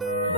了。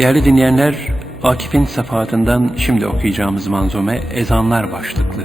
Değerli dinleyenler, Akif'in safahatından şimdi okuyacağımız manzume ezanlar başlıklı.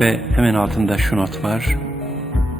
Ve hemen altında şu not var.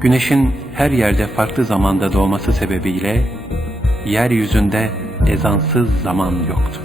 Güneşin her yerde farklı zamanda doğması sebebiyle yeryüzünde ezansız zaman yoktur.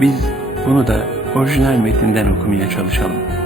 Biz bunu da orijinal metinden okumaya çalışalım.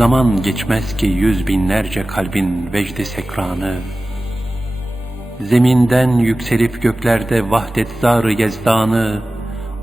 Zaman geçmez ki yüz binlerce kalbin vecdi sekranı, Zeminden yükselip göklerde vahdet zarı yezdanı,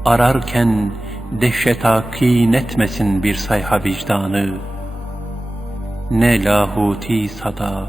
Ararken dehşeta kin etmesin bir sayha vicdanı. Ne lahuti sada,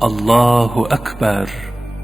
Allahu Ekber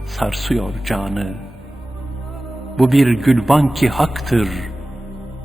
sarsıyor canı. Bu bir gülban ki haktır,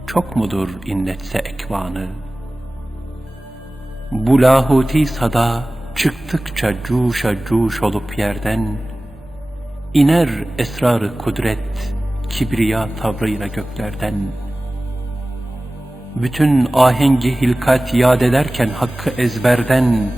çok mudur inletse ekvanı. Bu lahuti sada çıktıkça cuşa cuş olup yerden, iner esrarı kudret, kibriya tavrıyla göklerden. Bütün ahengi hilkat yad ederken hakkı ezberden,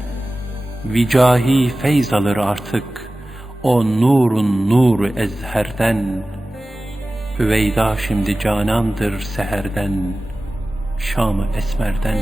vicahi feyz alır artık o nurun nuru ezherden. Hüveyda şimdi canandır seherden, Şam'ı esmerden.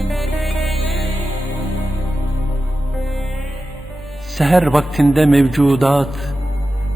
Seher vaktinde mevcudat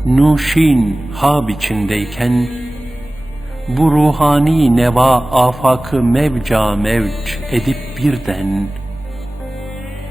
nuşin hab içindeyken bu ruhani neva afakı mevca mevc edip birden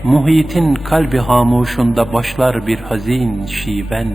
muhitin kalbi hamuşunda başlar bir hazin şiven.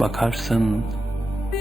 Bakarsın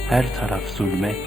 her taraf zulmet.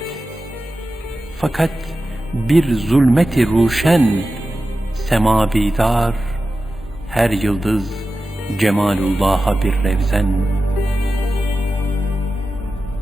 Fakat bir zulmeti ruşen semabidar her yıldız Cemalullah'a bir revzen.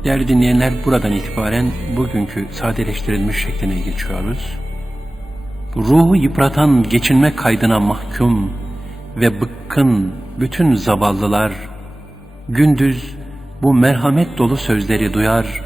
Değerli dinleyenler buradan itibaren bugünkü sadeleştirilmiş şekline geçiyoruz. Ruhu yıpratan geçinme kaydına mahkum ve bıkkın bütün zavallılar gündüz bu merhamet dolu sözleri duyar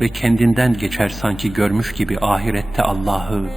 ve kendinden geçer sanki görmüş gibi ahirette Allah'ı.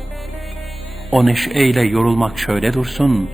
O neşeyle yorulmak şöyle dursun,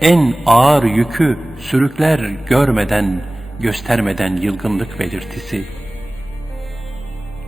en ağır yükü sürükler görmeden, göstermeden yılgınlık belirtisi.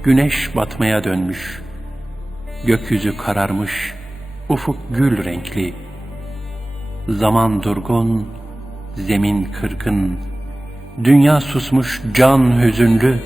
Güneş batmaya dönmüş, gökyüzü kararmış, ufuk gül renkli. Zaman durgun, zemin kırgın, dünya susmuş can hüzünlü.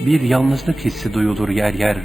Bir yalnızlık hissi duyulur yer yer.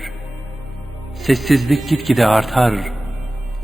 Sessizlik gitgide artar,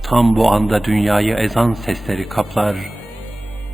Tam bu anda dünyayı ezan sesleri kaplar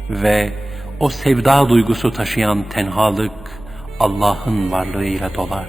ve o sevda duygusu taşıyan tenhalık Allah'ın varlığıyla dolar.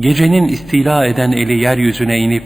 Gecenin istila eden eli yeryüzüne inip,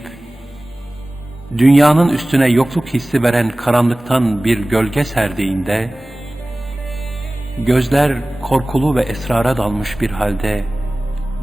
dünyanın üstüne yokluk hissi veren karanlıktan bir gölge serdiğinde, gözler korkulu ve esrara dalmış bir halde,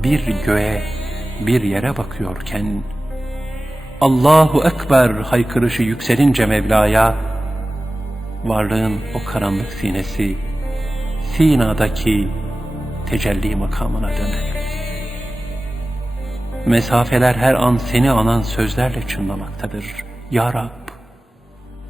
bir göğe, bir yere bakıyorken, Allahu Ekber haykırışı yükselince Mevla'ya, varlığın o karanlık sinesi, Sina'daki tecelli makamına döner. Mesafeler her an seni anan sözlerle çınlamaktadır. Ya Rab,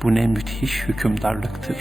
bu ne müthiş hükümdarlıktır.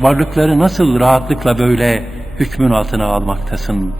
Varlıkları nasıl rahatlıkla böyle hükmün altına almaktasın.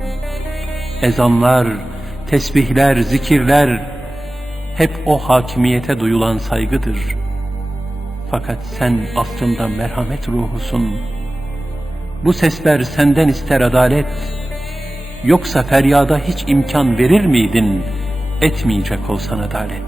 Ezanlar, tesbihler, zikirler, hep o hakimiyete duyulan saygıdır. Fakat sen aslında merhamet ruhusun. Bu sesler senden ister adalet, yoksa feryada hiç imkan verir miydin, etmeyecek olsan adalet.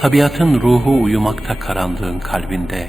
Tabiatın ruhu uyumakta karanlığın kalbinde.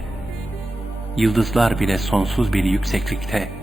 Yıldızlar bile sonsuz bir yükseklikte.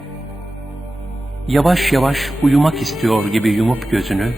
Yavaş yavaş uyumak istiyor gibi yumup gözünü.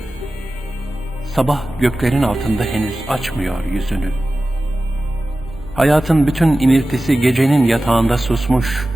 Sabah göklerin altında henüz açmıyor yüzünü. Hayatın bütün iniltisi gecenin yatağında susmuş.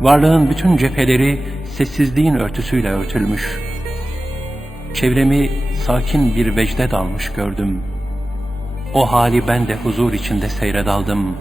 Varlığın bütün cepheleri sessizliğin örtüsüyle örtülmüş. Çevremi sakin bir vecde dalmış gördüm. O hali ben de huzur içinde seyredaldım.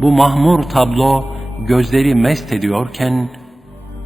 Bu mahmur tablo gözleri mest ediyorken,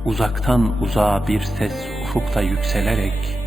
uzaktan uzağa bir ses ufukta yükselerek,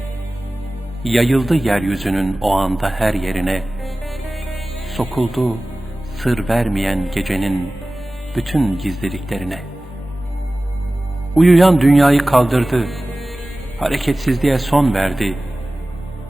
yayıldı yeryüzünün o anda her yerine, sokuldu sır vermeyen gecenin bütün gizliliklerine. Uyuyan dünyayı kaldırdı, hareketsizliğe son verdi.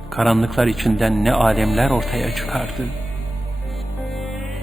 Karanlıklar içinden ne alemler ortaya çıkardı.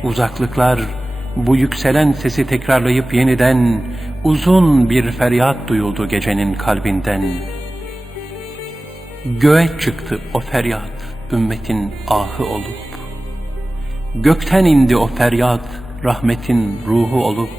Uzaklıklar bu yükselen sesi tekrarlayıp yeniden uzun bir feryat duyuldu gecenin kalbinden. Göğe çıktı o feryat ümmetin ahı olup. Gökten indi o feryat rahmetin ruhu olup.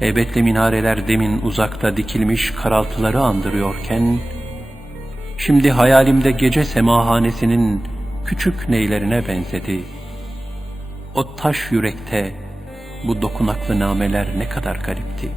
Heybetli minareler demin uzakta dikilmiş karaltıları andırıyorken, şimdi hayalimde gece semahanesinin küçük neylerine benzedi. O taş yürekte bu dokunaklı nameler ne kadar garipti.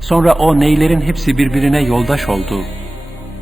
Sonra o neylerin hepsi birbirine yoldaş oldu.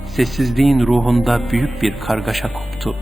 Sessizliğin ruhunda büyük bir kargaşa koptu.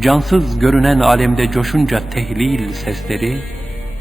Cansız görünen alemde coşunca tehlil sesleri,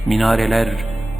minareler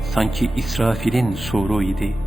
sanki İsrafil'in suru idi.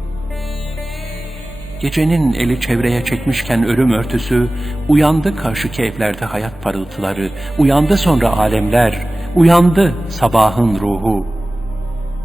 Gecenin eli çevreye çekmişken ölüm örtüsü, uyandı karşıki evlerde hayat parıltıları, uyandı sonra alemler, uyandı sabahın ruhu,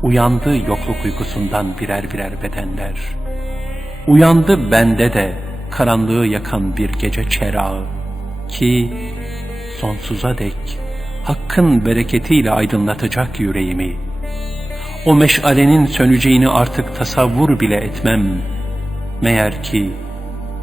uyandı yokluk uykusundan birer birer bedenler. Uyandı bende de karanlığı yakan bir gece çerağı ki sonsuza dek hakkın bereketiyle aydınlatacak yüreğimi. O meşalenin söneceğini artık tasavvur bile etmem. Meğer ki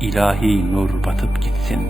ilahi nur batıp gitsin.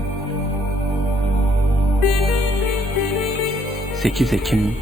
8 Ekim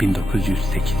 1908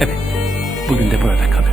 Evet, bugün de burada kalın.